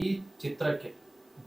ಈ ಚಿತ್ರಕ್ಕೆ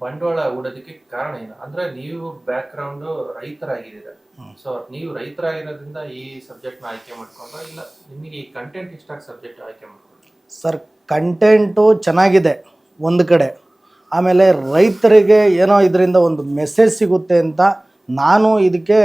ಬಂಡವಾಳ ಹೂಡೋದಕ್ಕೆ ಕಾರಣ ಏನು? ಅಂದ್ರೆ ನೀವು ಬ್ಯಾಕ್ ಗ್ರೌಂಡ್ ರೈತರಾಗಿದ್ದೀರ. ಸೊ ನೀವು ರೈತರಾಗಿರೋದ್ರಿಂದ ಈ ಸಬ್ಜೆಕ್ಟ್ನ ಆಯ್ಕೆ ಮಾಡ್ಕೊಂಡ್ರ ಇಲ್ಲ ನಿಮಗೆ ಈ ಕಂಟೆಂಟ್ ಇಷ್ಟ ಸಬ್ಜೆಕ್ಟ್ ಆಯ್ಕೆ ಮಾಡ್ಕೊಂಡು ಸರ್ ಕಂಟೆಂಟು ಚೆನ್ನಾಗಿದೆ ಒಂದು ಕಡೆ. ಆಮೇಲೆ ರೈತರಿಗೆ ಏನೋ ಇದರಿಂದ ಒಂದು ಮೆಸೇಜ್ ಸಿಗುತ್ತೆ ಅಂತ ನಾನು ಇದಕ್ಕೆ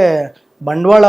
ಬಂಡವಾಳ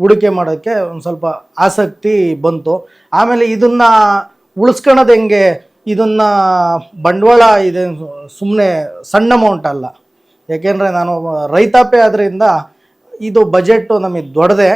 ಹೂಡಿಕೆ ಮಾಡೋಕ್ಕೆ ಒಂದು ಸ್ವಲ್ಪ ಆಸಕ್ತಿ ಬಂತು. ಆಮೇಲೆ ಇದನ್ನು ಉಳಿಸ್ಕೊಳೋದು ಹೆಂಗೆ? ಇದನ್ನು ಬಂಡವಾಳ ಇದೆ ಸುಮ್ಮನೆ ಸಣ್ಣ ಅಮೌಂಟ್ ಅಲ್ಲ. ಯಾಕೆಂದರೆ ನಾನು ರೈತಾಪಿ ಆದ್ದರಿಂದ ಇದು ಬಜೆಟ್ಟು ನಮಗೆ ದೊಡ್ಡದೆ.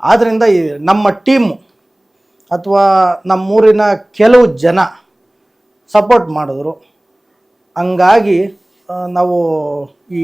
ಆದ್ದರಿಂದ ಈ ನಮ್ಮ ಟೀಮು ಅಥವಾ ನಮ್ಮೂರಿನ ಕೆಲವು ಜನ ಸಪೋರ್ಟ್ ಮಾಡಿದ್ರು. ಹಂಗಾಗಿ ನಾವು ಈ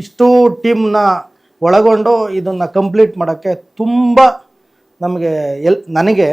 ಇಷ್ಟು ಟೀಮ್ನ ಒಳಗೊಂಡು ಇದನ್ನು ಕಂಪ್ಲೀಟ್ ಮಾಡೋಕ್ಕೆ ತುಂಬ ನಮಗೆ ಎಲ್, ನನಗೆ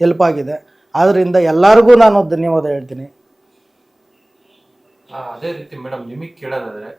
ಹೆಲ್ಪ್ ಆಗಿದೆ. ಆದ್ದರಿಂದ ಎಲ್ಲರಿಗೂ ನಾನು ಧನ್ಯವಾದ ಹೇಳ್ತೀನಿ. ಆ, ಅದೇ ರೀತಿ ಮೇಡಮ್ ನಿಮಗೆ ಕೇಳೋದಾದ್ರೆ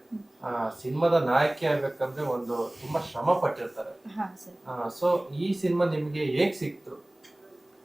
ಆ, ಸಿನಿಮಾದ ನಾಯಕಿ ಆಗ್ಬೇಕಂದ್ರೆ ಒಂದು ತುಂಬಾ ಶ್ರಮ ಪಟ್ಟಿರ್ತಾರೆ. ಹಾ ಸರ್. ಸೊ ಈ ಸಿನಿಮಾ ನಿಮಗೆ ಹೇಗ್ ಸಿಕ್ತು?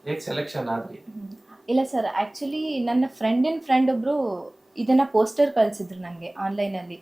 ಹೇಗ್ ಸೆಲೆಕ್ಷನ್ ಆದ್ರಿ? ಇಲ್ಲ ಸರ್ ಆ್ಯಕ್ಚುಲಿ ನನ್ನ ಫ್ರೆಂಡಿನ ಫ್ರೆಂಡ್ ಒಬ್ರು ಇದನ್ನ ಪೋಸ್ಟರ್ ಕಳಿಸಿದ್ರು ನನಗೆ ಆನ್ಲೈನಲ್ಲಿ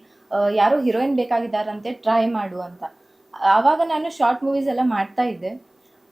ಯಾರೋ ಹೀರೋಯಿನ್ ಬೇಕಾಗಿದ್ದಾರಂತೆ ಟ್ರೈ ಮಾಡು ಅಂತ. ಆವಾಗ ನಾನು ಶಾರ್ಟ್ ಮೂವೀಸ್ ಎಲ್ಲ ಮಾಡ್ತಾ ಇದ್ದೆ.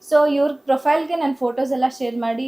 ಸೊ ಇವ್ರ ಪ್ರೊಫೈಲ್ಗೆ ನನ್ನ ಫೋಟೋಸ್ ಎಲ್ಲ ಶೇರ್ ಮಾಡಿ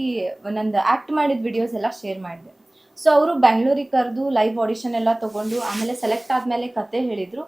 ನಂದು ಆ್ಯಕ್ಟ್ ಮಾಡಿದ ವಿಡಿಯೋಸ್ ಎಲ್ಲ ಶೇರ್ ಮಾಡಿದೆ. ಸೊ ಅವರು ಬೆಂಗಳೂರಿಗೆ ಕರೆದು ಲೈವ್ ಆಡಿಷನ್ ಎಲ್ಲ ತೊಗೊಂಡು ಆಮೇಲೆ ಸೆಲೆಕ್ಟ್ ಆದಮೇಲೆ ಕತೆ ಹೇಳಿದರು.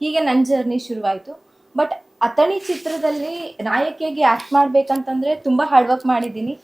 ಹೀಗೆ ನನ್ನ ಜರ್ನಿ ಶುರುವಾಯಿತು. ಬಟ್ ಅತಣಿ ಚಿತ್ರದಲ್ಲಿ ನಾಯಕಿಯಾಗಿ ಆ್ಯಕ್ಟ್ ಮಾಡಬೇಕಂತಂದರೆ ತುಂಬ ಹಾರ್ಡ್ ವರ್ಕ್ ಮಾಡಿದ್ದೀನಿ.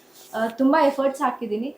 ತುಂಬ ಎಫರ್ಟ್ಸ್ ಹಾಕಿದ್ದೀನಿ.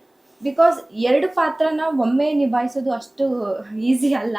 ಬಿಕಾಸ್ ಎರಡು ಪಾತ್ರನ ಒಮ್ಮೆ ನಿಭಾಯಿಸೋದು ಅಷ್ಟು ಈಸಿ ಅಲ್ಲ.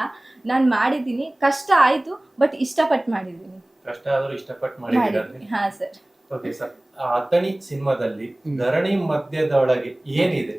ನಾನು ಮಾಡಿದ್ದೀನಿ. ಕಷ್ಟ ಆಯಿತು ಬಟ್ ಇಷ್ಟಪಟ್ಟು ಮಾಡಿದ್ದೀನಿ. ಕಷ್ಟ ಆದರೂ ಇಷ್ಟಪಟ್ಟು ಮಾಡಿದ್ದೀನಿ ಹಾಂ ಸರ್. ಓಕೆ ಸರ್ ಅಥಣಿ ಸಿನಿಮಾದಲ್ಲಿ ಧರಣಿ ಮಧ್ಯದೊಳಗೆ ಏನಿದೆ?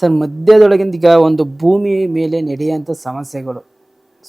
ಸರ್ ಮಧ್ಯದೊಳಗಿಂದ ಈಗ ಒಂದು ಭೂಮಿ ಮೇಲೆ ನಡೆಯುವಂಥ ಸಮಸ್ಯೆಗಳು.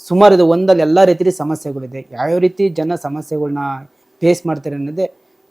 ಸುಮಾರು ಇದು ಒಂದಲ್ಲಿ ಎಲ್ಲ ರೀತಿಯ ಸಮಸ್ಯೆಗಳಿದೆ. ಯಾವ್ಯಾವ ರೀತಿ ಜನ ಸಮಸ್ಯೆಗಳನ್ನ ಫೇಸ್ ಮಾಡ್ತಾರೆ ಅನ್ನೋದೇ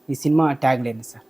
ಈ ಸಿನಿಮಾ ಟ್ಯಾಗ್ಲೈನ್ ಸರ್.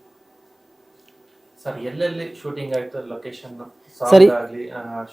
ಸರ್ ಎಲ್ಲೆಲ್ಲಿ ಶೂಟಿಂಗ್ ಆಯಿತು? ಲೊಕೇಶನ್ ಸರಿ.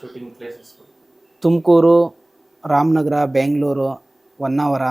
ಶೂಟಿಂಗ್ ಪ್ಲೇಸಸ್ ತುಮಕೂರು ರಾಮನಗರ ಬೆಂಗಳೂರು ಹೊನ್ನಾವರ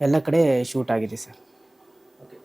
ಎಲ್ಲ ಕಡೆ ಶೂಟ್ ಆಗಿದೆ ಸರ್.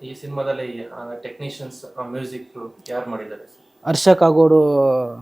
ಈ ಸಿನಿಮಾದಲ್ಲಿ ಟೆಕ್ನಿಷಿಯನ್ಸ್ ಮ್ಯೂಸಿಕ್ ಯಾರು ಮಾಡಿದ್ದಾರೆ? ಹರ್ಷ ಕಾಗೋಡು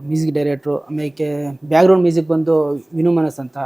ಮ್ಯೂಸಿಕ್ ಡೈರೆಕ್ಟ್ರು ಆಮೇಲೆ ಬ್ಯಾಕ್ಗ್ರೌಂಡ್ ಮ್ಯೂಸಿಕ್ ಬಂದು ವಿನು ಮನಸ್ ಅಂತ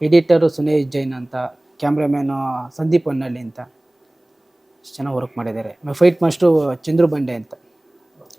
ಎಡಿಟರು ಸುನೇಶ್ ಜೈನ್ ಅಂತ ಕ್ಯಾಮ್ರಾಮ್ಯಾನು ಸಂದೀಪ್ ಹೊನ್ನಳ್ಳಿ ಅಂತ ಚೆನ್ನಾಗಿ ವರ್ಕ್ ಮಾಡಿದ್ದಾರೆ. ಆಮೇಲೆ ಫೈಟ್ ಮಾಸ್ಟ್ರು ಚಂದ್ರು ಬಂಡೆ ಅಂತ.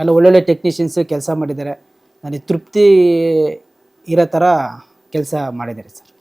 ಎಲ್ಲ ಒಳ್ಳೊಳ್ಳೆ ಟೆಕ್ನಿಷಿಯನ್ಸ್ ಕೆಲಸ ಮಾಡಿದ್ದಾರೆ. ನನಗೆ ತೃಪ್ತಿ ಇರೋ ಥರ ಕೆಲಸ ಮಾಡಿದ್ದಾರೆ ಸರ್.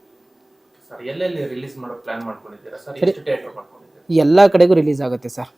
ಎಲ್ಲೆಲ್ಲಿ ರಿಲೀಸ್ ಮಾಡೋ ಪ್ಲ್ಯಾನ್ ಮಾಡ್ಕೊಂಡಿದ್ದೀರಾ ಸರ್? ಎಲ್ಲ ಕಡೆಗೂ ರಿಲೀಸ್ ಆಗುತ್ತೆ ಸರ್.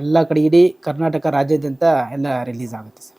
ಎಲ್ಲ ಕಡೆ ಇಡೀ ಕರ್ನಾಟಕ ರಾಜ್ಯಾದ್ಯಂತ ಎಲ್ಲ ರಿಲೀಸ್ ಆಗುತ್ತೆ ಸರ್.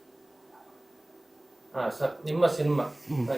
ಹಾ ಸರ್ ನಿಮ್ಮ ಸಿನಿಮಾ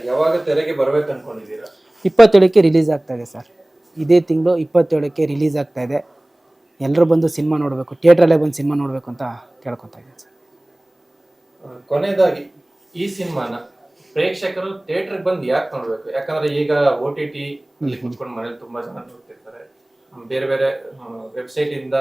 ಯಾವಾಗ ತೆರೆಗೆ ಬರಬೇಕು ಅನ್ಕೊಂಡಿದ್ದೀರಾ? ಇಪ್ಪತ್ತೇಳಕ್ಕೆ ರಿಲೀಸ್ ಆಗ್ತಾ ಇದೆ ಸರ್. ಇದೇ ತಿಂಗಳು ಇಪ್ಪತ್ತೇಳಕ್ಕೆ ರಿಲೀಸ್ ಆಗ್ತಾ ಇದೆ. ಎಲ್ಲರೂ ಬಂದು ಸಿನಿಮಾ ನೋಡಬೇಕು ಥಿಯೇಟ್ರಲ್ಲೇ ಬಂದು ಸಿನಿಮಾ ನೋಡಬೇಕು ಅಂತ ಕೇಳ್ಕೊತಾ ಇದ್ದೀನಿ ಸರ್. ಕೊನೆಯದಾಗಿ ಈ ಸಿನಿಮಾನ ಪ್ರೇಕ್ಷಕರು ಥಿಯೇಟರ್ಗೆ ಬಂದು ಯಾಕೆ ನೋಡಬೇಕು? ಯಾಕಂದ್ರೆ ಈಗ ಓ ಟಿ ಟಿ ಕುತ್ಕೊಂಡು ಮನೇಲಿ ತುಂಬಾ ಜನ ನೋಡ್ತಿರ್ತಾರೆ. ಬೇರೆ ಬೇರೆ ವೆಬ್ಸೈಟ್ ಇಂದ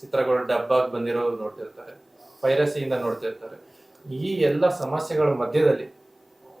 ಚಿತ್ರಗಳು ಡಬ್ಬಾಗಿ ಬಂದಿರೋ ನೋಡ್ತಿರ್ತಾರೆ, ಪೈರಸಿಯಿಂದ ನೋಡ್ತಿರ್ತಾರೆ. ಈ ಎಲ್ಲ ಸಮಸ್ಯೆಗಳ ಮಧ್ಯದಲ್ಲಿ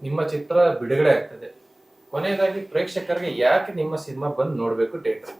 ನಿಮ್ಮ ಚಿತ್ರ ಬಿಡುಗಡೆ ಆಗ್ತದೆ. ಕೊನೆಯದಾಗಿ ಪ್ರೇಕ್ಷಕರಿಗೆ ಯಾಕೆ ನಿಮ್ಮ ಸಿನಿಮಾ ಬಂದು ನೋಡಬೇಕು ಥಿಯೇಟರ್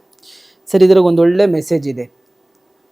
ಸರ್ ಇದ್ರಾಗ ಒಂದು ಒಳ್ಳೆ ಮೆಸೇಜ್ ಇದೆ.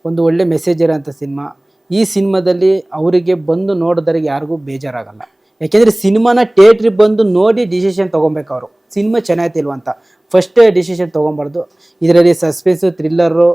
ಒಂದು ಒಳ್ಳೆ ಮೆಸೇಜ್ ಇರೋಂಥ ಸಿನಿಮಾ. ಈ ಸಿನಿಮಾದಲ್ಲಿ ಅವರಿಗೆ ಬಂದು ನೋಡಿದರಿಗೆ ಯಾರಿಗೂ ಬೇಜಾರಾಗಲ್ಲ. ಯಾಕೆಂದರೆ ಸಿನಿಮಾನ ಥಿಯೇಟ್ರಿಗೆ ಬಂದು ನೋಡಿ ಡಿಸಿಷನ್ ತೊಗೊಬೇಕು ಅವರು. ಸಿನಿಮಾ ಚೆನ್ನಾಗಿಲ್ವ ಅಂತ. ಫಸ್ಟೇ ಡಿಸಿಷನ್ ತೊಗೊಬಾರ್ದು. ಇದರಲ್ಲಿ ಸಸ್ಪೆನ್ಸು ಥ್ರಿಲ್ಲರು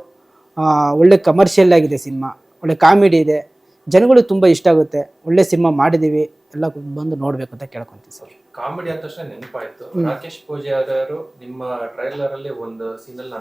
ಒಳ್ಳೆ ಕಮರ್ಷಿಯಲ್ ಆಗಿದೆ ಸಿನಿಮಾ. ಒಳ್ಳೆ ಕಾಮಿಡಿ ಇದೆ. ಜನಗಳು ತುಂಬ ಇಷ್ಟ ಆಗುತ್ತೆ. ಒಳ್ಳೆ ಸಿನಿಮಾ ಮಾಡಿದ್ದೀವಿ ಎಲ್ಲ ಬಂದು ನೋಡಬೇಕು ಅಂತ ಕೇಳ್ಕೊಂತೀವಿ ಸರ್. ಕಾಮಿಡಿ ಅಂತ ತಕ್ಷಣ ನೆನಪಾಯ್ತು. ರಾಕೇಶ್ ಪೂಜೆ ಅವರು ನಿಮ್ಮ ಟ್ರೈಲರ್ ಅಲ್ಲಿ ಒಂದು ಸೀನ್ ಅಲ್ಲಿ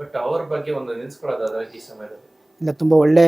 ಬಟ್ ಅವ್ರ ಬಗ್ಗೆ ಒಂದು ನೆನೆಸ್ಕೊಳ್ಳೋದಾದ್ರೆ ಈ ಸಮಯದಲ್ಲಿ. ಇಲ್ಲ ತುಂಬ ಒಳ್ಳೆ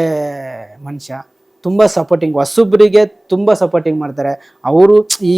ಮನುಷ್ಯ. ತುಂಬ ಸಪೋರ್ಟಿಂಗ್ ಹೊಸಬ್ರಿಗೆ ತುಂಬ ಸಪೋರ್ಟಿಂಗ್ ಮಾಡ್ತಾರೆ. ಅವರು ಈ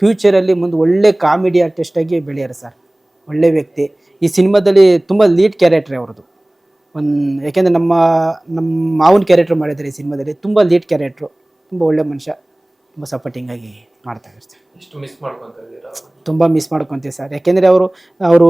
ಫ್ಯೂಚರಲ್ಲಿ ಮುಂದೆ ಒಳ್ಳೆ ಕಾಮಿಡಿ ಆರ್ಟಿಸ್ಟಾಗಿ ಬೆಳೆಯರು ಸರ್. ಒಳ್ಳೆ ವ್ಯಕ್ತಿ. ಈ ಸಿನಿಮಾದಲ್ಲಿ ತುಂಬ ಲೀಡ್ ಕ್ಯಾರೆಕ್ಟ್ರ್ ಅವ್ರದ್ದು. ಒಂದು ಯಾಕೆಂದರೆ ನಮ್ಮ ನಮ್ಮ ಮಾವನ ಕ್ಯಾರೆಕ್ಟ್ರ್ ಮಾಡಿದ್ದಾರೆ ಈ ಸಿನಿಮಾದಲ್ಲಿ. ತುಂಬ ಲೀಡ್ ಕ್ಯಾರೆಕ್ಟ್ರು ತುಂಬ ಒಳ್ಳೆ ಮನುಷ್ಯ. ತುಂಬ ಸಪೋರ್ಟಿಂಗಾಗಿ ಮಾಡ್ತಾ ಇರ್ತಾರೆ. ಎಷ್ಟು ಮಿಸ್ ಮಾಡ್ಕೊಂತ ಇದ್ದೀರಾ ತುಂಬ ಮಿಸ್ ಮಾಡ್ಕೊತೀವಿ ಸರ್. ಯಾಕೆಂದರೆ ಅವರು ಅವರು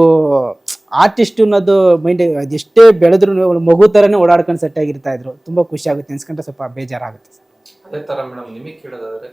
ಆರ್ಟಿಸ್ಟ್ ಅನ್ನೋದು ಮೈಂಡ್ ಅದೆಷ್ಟೇ ಬೆಳೆದ್ರು ಮಗು ಥರನೇ ಓಡಾಡ್ಕೊಂಡು ಸೆಟ್ ಆಗಿರ್ತಾ ಇದ್ರು. ತುಂಬ ಖುಷಿ ಆಗುತ್ತೆ. ಅನ್ಸ್ಕೊಂಡ್ರೆ ಸ್ವಲ್ಪ ಬೇಜಾರಾಗುತ್ತೆ ಸರ್. ಅದೇ ಥರ ಮೇಡಮ್ ನಿಮಗೆ ಕೇಳೋದಾದರೆ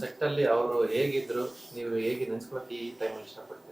ಸೆಟ್ಟಲ್ಲಿ ಅವರು ಹೇಗಿದ್ರು ನೀವು ಹೇಗೆ ನೆನೆಸ್ಕೊಳಕ್ಕೆ ಈ ಟೈಮಲ್ಲಿ ಇಷ್ಟಪಡ್ತೀರಿ?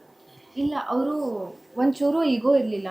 ಇಲ್ಲ ಅವರು ಒಂಚೂರು ಈಗೋ ಇರಲಿಲ್ಲ.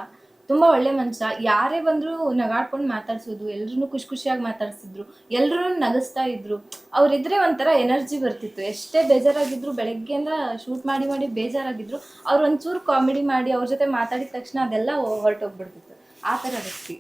ತುಂಬಾ ಒಳ್ಳೆ ಮನುಷ್ಯ. ಯಾರೇ ಬಂದರೂ ನಗಾಡ್ಕೊಂಡು ಮಾತಾಡ್ಸೋದು ಎಲ್ರೂ ಖುಷಿ ಖುಷಿಯಾಗಿ ಮಾತಾಡ್ಸಿದ್ರು ಎಲ್ಲರೂ ನಗಿಸ್ತಾ ಇದ್ರು. ಅವ್ರಿದ್ರೆ ಒಂಥರ ಎನರ್ಜಿ ಬರ್ತಿತ್ತು. ಎಷ್ಟೇ ಬೇಜಾರಾಗಿದ್ರು ಬೆಳಗ್ಗೆಯಿಂದ ಶೂಟ್ ಮಾಡಿ ಮಾಡಿ ಬೇಜಾರಾಗಿದ್ರು ಅವ್ರು ಒಂಚೂರು ಕಾಮಿಡಿ ಮಾಡಿ ಅವ್ರ ಜೊತೆ ಮಾತಾಡಿದ ತಕ್ಷಣ ಅದೆಲ್ಲ ಹೊರಟೋಗ್ಬಿಡ್ತಿತ್ತು. ಆ ಥರ ವ್ಯಕ್ತಿ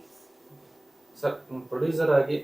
ಸರ್ ಪ್ರೊಡ್ಯೂಸರ್ ಆಗಿ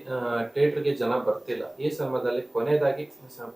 ಥಿಯೇಟ್ರಿಗೆ ಜನ ಬರ್ತಿಲ್ಲ. ಈ ಸಮಯದಲ್ಲಿ ಕೊನೆಯದಾಗಿ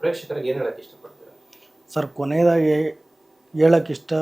ಪ್ರೇಕ್ಷಕರಿಗೆ ಏನು ಹೇಳಕ್ಕೆ ಇಷ್ಟಪಡ್ತೀರಾ? ಸರ್ ಕೊನೆಯದಾಗಿ ಹೇಳಕ್ಕೆ ಇಷ್ಟ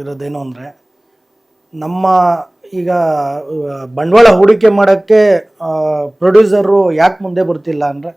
ಇರೋದೇನು ಅಂದರೆ, ನಮ್ಮ ಈಗ ಬಂಡವಾಳ ಹೂಡಿಕೆ ಮಾಡೋಕ್ಕೆ ಪ್ರೊಡ್ಯೂಸರು ಯಾಕೆ ಮುಂದೆ ಬರ್ತಿಲ್ಲ ಅಂದರೆ,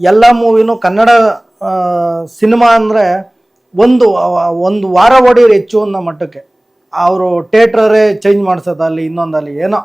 ಎಲ್ಲ ಮೂವಿನೂ ಕನ್ನಡ ಸಿನಿಮಾ ಅಂದರೆ ಒಂದು ಒಂದು ವಾರ ಹೊಡೆಯೋರು ಹೆಚ್ಚು ಅನ್ನೋ ಮಟ್ಟಕ್ಕೆ. ಅವರು ಥೇಟ್ರರೇ ಚೇಂಜ್ ಮಾಡಿಸೋದಲ್ಲಿ ಇನ್ನೊಂದಲ್ಲಿ ಏನೋ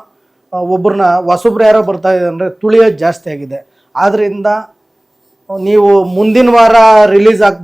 ಒಬ್ಬರನ್ನ ಹೊಸಬ್ರು ಯಾರೋ ಬರ್ತಾ ಇದೆ ಅಂದರೆ ತುಳಿಯೋದು ಜಾಸ್ತಿ ಆಗಿದೆ. ಆದ್ದರಿಂದ ನೀವು ಮುಂದಿನ ವಾರ ರಿಲೀಸ್ ಆಗ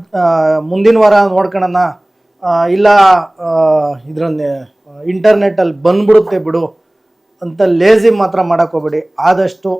ಮುಂದಿನ ವಾರ ನೋಡ್ಕೊಳ್ಳೋಣ ಆ, ಇಲ್ಲ ಇದರಲ್ಲಿ ಇಂಟರ್ನೆಟ್ಟಲ್ಲಿ ಬಂದ್ಬಿಡುತ್ತೆ ಬಿಡು ಅಂತ ಲೇಜಿ ಮಾತ್ರ ಹೋಗ್ಬೇಡಿ. ಆದಷ್ಟು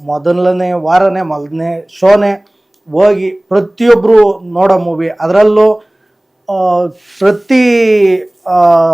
ಮೊದಲನೇ ವಾರನೇ ಮೊದಲನೇ ಶೋನೇ ಹೋಗಿ ಪ್ರತಿಯೊಬ್ಬರು ನೋಡೋ ಮೂವಿ ಅದರಲ್ಲೂ ಪ್ರತಿ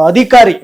ಅಧಿಕಾರಿ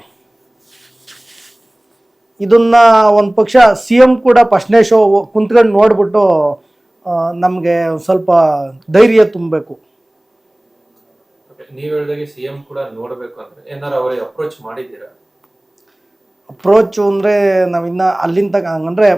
ಇದನ್ನ ಒಂದು ಪಕ್ಷ ಸಿ ಎಂ ಕೂಡ ಫಸ್ಟ್ನೇ ಶೋ ಕುಂತ್ಕೊಂಡು ನೋಡ್ಬಿಟ್ಟು ನಮಗೆ ಸ್ವಲ್ಪ ಧೈರ್ಯ ತುಂಬಬೇಕು. ನೀವು ಹೇಳಿದಾಗೆ ಸಿಎಂ ಕೂಡ ನೋಡಬೇಕು ಅಂದ್ರೆ ಏನಾರು ಅವರಿಗೆ ಅಪ್ರೋಚ್ ಮಾಡಿದ್ದೀರಾ? ಅಪ್ರೋಚು ಅಂದರೆ ನಾವಿನ್ನ ಅಲ್ಲಿಂದ ಅಂದರೆ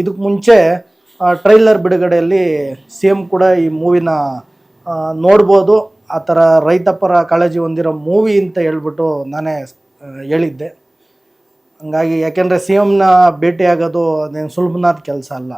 ಇದಕ್ಕೆ ಮುಂಚೆ ಟ್ರೈಲರ್ ಬಿಡುಗಡೆಯಲ್ಲಿ ಸಿ ಎಂ ಕೂಡ ಈ ಮೂವಿನ ನೋಡ್ಬೋದು. ಆ ಥರ ರೈತಪರ ಕಾಳಜಿ ಹೊಂದಿರೋ ಮೂವಿ ಅಂತ ಹೇಳ್ಬಿಟ್ಟು ನಾನೇ ಹೇಳಿದ್ದೆ. ಹಂಗಾಗಿ ಯಾಕೆಂದರೆ ಸಿ ಎಮ್ನ ಭೇಟಿಯಾಗೋದು ಅದೇನು ಸುಲಭನಾದ ಕೆಲಸ ಅಲ್ಲ.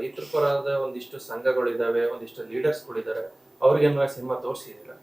ರೈತರ ಪರದ ಒಂದಿಷ್ಟು ಸಂಘಗಳಿದಾವೆ ಒಂದಿಷ್ಟು ಲೀಡರ್ಸ್ಗಳಿದ್ದಾರೆ ಅವ್ರಿಗೆ ಸಿನಿಮಾ ತೋರಿಸಿದ್ದೀರಾ?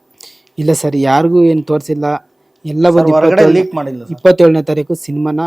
ಇಲ್ಲ ಸರ್ ಯಾರಿಗೂ ಏನು ತೋರಿಸಿಲ್ಲ. ಎಲ್ಲ ಒಂದು ಲೀಕ್ ಮಾಡಿಲ್ಲ ಇಪ್ಪತ್ತೇಳನೇ ತಾರೀಕು ಸಿನಿಮಾನ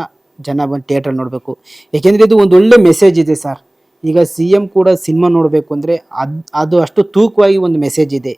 ಜನ ಬಂದು ಥಿಯೇಟ್ರಲ್ಲಿ ನೋಡಬೇಕು. ಯಾಕೆಂದ್ರೆ ಇದು ಒಂದು ಒಳ್ಳೆ ಮೆಸೇಜ್ ಇದೆ ಸರ್. ಈಗ ಸಿ ಎಂ ಕೂಡ ಸಿನಿಮಾ ನೋಡಬೇಕು ಅಂದರೆ ಅದು ಅದು ಅಷ್ಟು ತೂಕವಾಗಿ ಒಂದು ಮೆಸೇಜ್ ಇದೆ.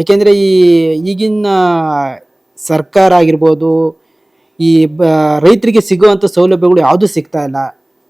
ಏಕೆಂದರೆ ಈ ಈಗಿನ ಸರ್ಕಾರ ಆಗಿರ್ಬೋದು ಈ ಬ ರೈತರಿಗೆ ಸಿಗುವಂಥ ಸೌಲಭ್ಯಗಳು ಯಾವುದೂ ಸಿಗ್ತಾ ಇಲ್ಲ.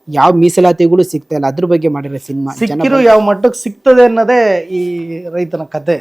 ಯಾವ ಮೀಸಲಾತಿಗಳು ಸಿಗ್ತಾ ಇಲ್ಲ ಅದ್ರ ಬಗ್ಗೆ ಮಾಡಿರೋ ಸಿನಿಮಾ ಸಿಕ್ಕಿರೋ ಯಾವ ಮಟ್ಟಕ್ಕೆ ಸಿಗ್ತದೆ ಅನ್ನೋದೇ ಈ ರೈತನ ಕತೆ.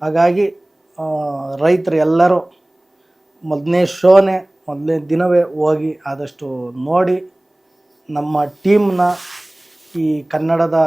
ಹಾಗಾಗಿ ಆ, ರೈತರು ಎಲ್ಲರೂ ಮೊದಲನೇ ಶೋನೇ ಮೊದಲನೇ ದಿನವೇ ಹೋಗಿ ಆದಷ್ಟು ನೋಡಿ ನಮ್ಮ ಟೀಮ್ನ ಈ ಕನ್ನಡದ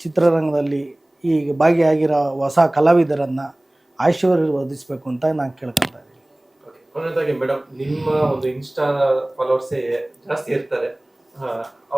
ಚಿತ್ರರಂಗದಲ್ಲಿ ಈಗ ಭಾಗಿಯಾಗಿರೋ ಹೊಸ ಕಲಾವಿದರನ್ನು ಆಶೀರ್ವದಿಸಬೇಕು ಅಂತ ನಾನು ಕೇಳ್ಕೊತಾ ಇದ್ದೀನಿ. ಮೇಡಮ್ ನಿಮ್ಮ ಒಂದು ಇನ್ಸ್ಟಾ ಫಾಲೋವರ್ಸೇ ಜಾಸ್ತಿ ಇರ್ತಾರೆ.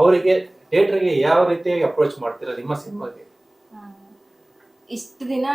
ಅವರಿಗೆ ಥಿಯೇಟರ್ಗೆ ಯಾವ ರೀತಿಯಾಗಿ ಅಪ್ರೋಚ್ ಮಾಡ್ತೀರಾ ನಿಮ್ಮ ಸಿನಿಮಾಗೆ? ಇಷ್ಟು ದಿನ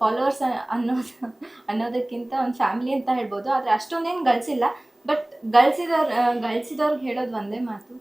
ಫಾಲೋವರ್ಸ್ ಅನ್ನೋದು, ಅನ್ನೋದಕ್ಕಿಂತ ಒಂದು ಫ್ಯಾಮಿಲಿ ಅಂತ ಹೇಳ್ಬೋದು. ಆದರೆ ಅಷ್ಟೊಂದೇನು ಗಳಿಸಿಲ್ಲ ಬಟ್ ಗಳಿಸಿದವ್ರು ಗಳಿಸಿದವ್ರಿಗೆ ಹೇಳೋದು ಒಂದೇ ಮಾತು.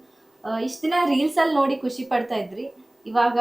ಇಷ್ಟು ದಿನ ರೀಲ್ಸಲ್ಲಿ ನೋಡಿ ಖುಷಿ ಪಡ್ತಾ ಇದ್ರಿ. ಇವಾಗ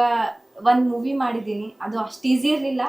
ಒಂದು ಮೂವಿ ಮಾಡಿದ್ದೀನಿ. ಅದು ಅಷ್ಟು ಈಸಿ ಇರಲಿಲ್ಲ.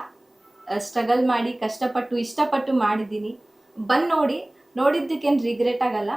ಸ್ಟ್ರಗಲ್ ಮಾಡಿ, ಕಷ್ಟಪಟ್ಟು, ಇಷ್ಟಪಟ್ಟು ಮಾಡಿದ್ದೀನಿ. ಬಂದು ನೋಡಿ, ನೋಡಿದ್ದಕ್ಕೇನು ರಿಗ್ರೆಟ್ ಆಗಲ್ಲ.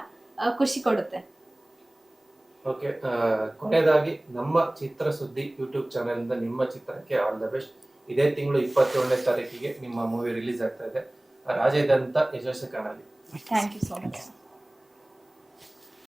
ಖುಷಿ ಕೊಡುತ್ತೆ. ಓಕೆ ಕೊನೆಯದಾಗಿ ನಮ್ಮ ಚಿತ್ರ ಸುದ್ದಿ ಯೂಟ್ಯೂಬ್ ಚಾನೆಲ್ ಇಂದ ನಿಮ್ಮ ಚಿತ್ರಕ್ಕೆ ಆಲ್ ದ ಬೆಸ್ಟ್ ಇದೇ ತಿಂಗಳು ಇಪ್ಪತ್ತೇಳನೇ ತಾರೀಕಿಗೆ ನಿಮ್ಮ ಮೂವಿ ರಿಲೀಸ್ ಆಗ್ತಾ ಇದೆ. ರಾಜೇದಂತ ಯಶಸ್ವಿ ಕಾಣಲಿ. Thank you so much